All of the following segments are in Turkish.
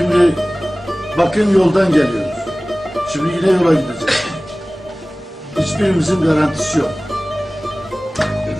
Şimdi bakın yoldan geliyoruz. Şimdi yine yola gideceğiz. Hiçbirimizin garantisi yok.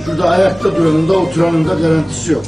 Şurada ayakta duranın da oturanın da garantisi yok.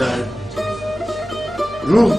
Yani ruh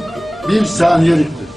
bir saniyeliktir.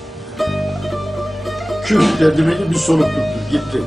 Küf dedimeli bir solukluktur. Gitti.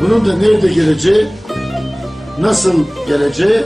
Bunun da nerede geleceği, nasıl geleceği,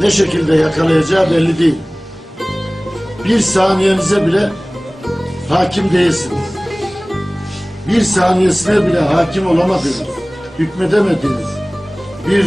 ne şekilde yakalayacağı belli değil. Bir saniyenize bile hakim değilsiniz. Bir saniyesine bile hakim olamadığınız, hükmedemediğiniz bir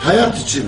hayat için,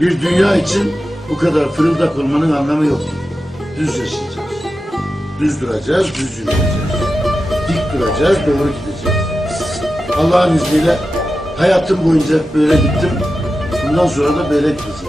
bir dünya için bu kadar fırıldak olmanın anlamı yok. Düz yaşayacağız. Düz duracağız, düz yürüyeceğiz. Dik duracağız, doğru gideceğiz. Allah'ın izniyle hayatım boyunca böyle gittim. Bundan sonra da böyle gideceğim.